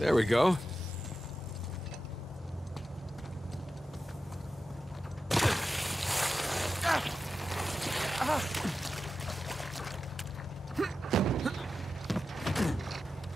There we go.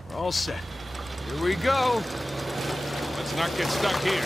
We're all set. Here we go. Let's not get stuck here.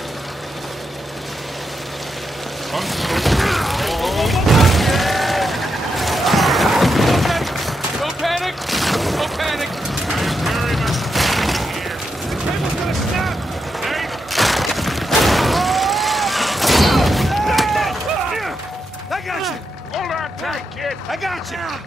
Tight, kid! I got you! Ah.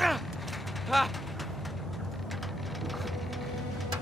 Ah. Ah.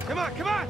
Come on, come on!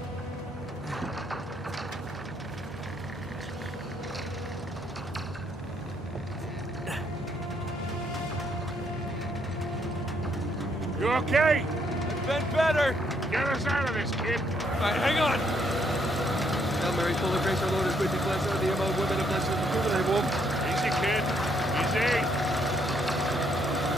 You okay? I've Been better. Get us out of this, kid. All right, hang on. Hail Mary, full of grace, our Lord is with thee. Blessed are thee among women, and blessed is the fruit of thy womb. Easy, kid. Easy.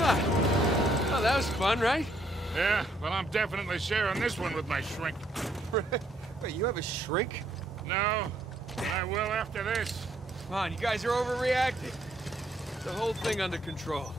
Ah. Oh, that was fun, right? Yeah, well, I'm definitely sharing this one with my shrink. Wait, you have a shrink? No, I will after this. Come on, you guys are overreacting. The whole thing under control.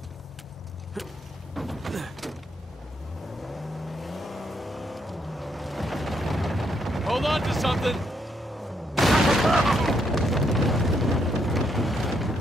Hold on to something.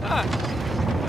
Ah,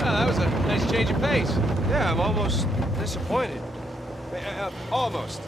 ah, that was a nice change of pace. Yeah, I'm almost disappointed. Uh, uh, almost.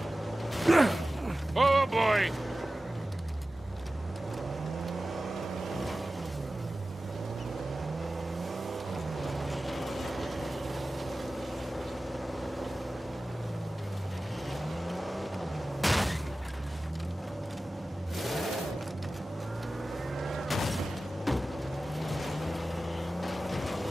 Oh, boy.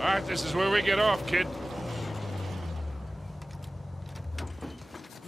All right, this is where we get off, kid.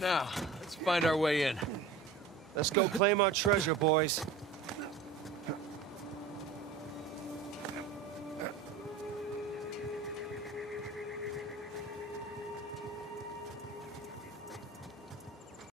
Now, let's find our way in. Let's go claim our treasure, boys.